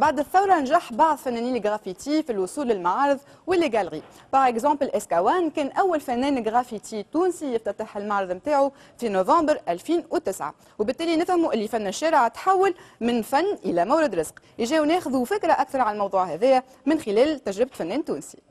بعد الثورة نجح بعض فنانين الجرافيتي في الوصول للمعارض و les galeries par exemple SK-One كان أول فنان جرافيتي تونسي يفتتح المعرض نتاعو في نوفمبر 2009 وبالتالي نفهموا اللي فن الشارع تحول من فن إلى مورد رزق. يجيو ناخذوا فكرة أكثر عن الموضوع هذا من خلال تجربة فنان تونسي.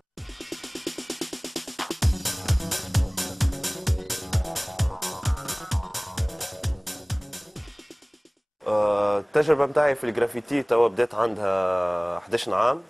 التجربة نتاعي في الجرافيتي توا بدات عندها 11 عام.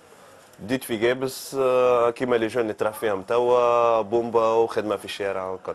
بديت في جابس آه، كيما les jeunes اللي فيهم توا بومبا وخدمة في الشارع وكل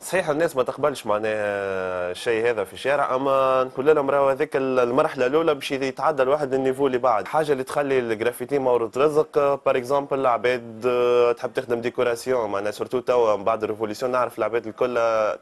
صحيح الناس ما تقبلش معناها الشيء هذا في الشارع أما نقول لهم راهو هذيك المرحلة الأولى باش يتعدى الواحد ال niveau اللي بعد. حاجة اللي تخلي الجرافيتي مورد رزق par exemple العباد آه، تحب تخدم décoration معناها surtout توا من بعد ال révolution نعرف العباد الكل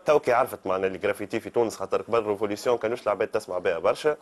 تو كي عرفت معناها الجرافيتي في تونس خاطر قبل ال révolution كانوش العباد تسمع بها برشا.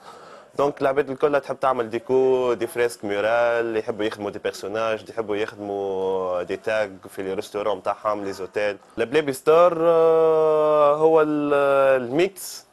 donc العباد الكل تحب تعمل déco des fresques murales يحبوا يخدموا des personnages يحبوا يخدموا des tags في les restaurants تاعهم les hôtels. لبلابي Store آه، هو ال mix.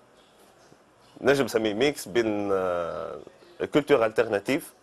نجم نسميه mix بين ال culture alternative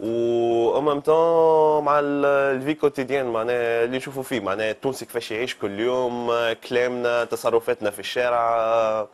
و même temps مع ال vie quotidienne معناها اللي نشوفوا فيه معناها التونسي كيفاش يعيش كل يوم كلامنا تصرفاتنا في الشارع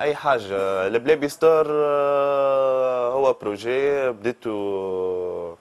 أي حاجة. لبلابي Store آه، هو projet بديتو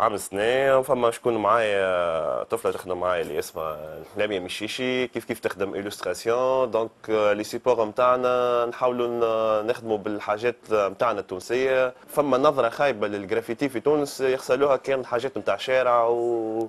عام سنة فما شكون معايا طفلة تخدم معايا اللي اسمها لاميا مشيشي. كيف كيف تخدم illustration donc les supports نتاعنا نحاولوا نخدموا بالحاجات نتاعنا التونسية. فما نظرة خايبة للجرافيتي في تونس يغسلوها كان حاجات نتاع شارع و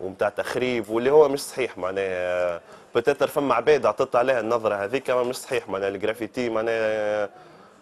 ومتاع تخريب واللي هو مش صحيح معناها peut-être فما عباد عطت عليها النظرة هذيك مش صحيح معناها الجرافيتي معناها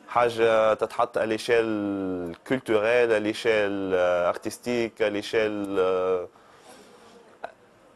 حاجة تتحط à l'échelle culturelle à l'échelle artistique à l'échelle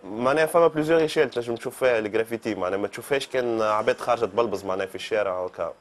معناها فما plusieurs échelles تنجم تشوف فيها الجرافيتي معناها ما تشوفهاش كان عباد خارجة تبلبز معناها في الشارع وكا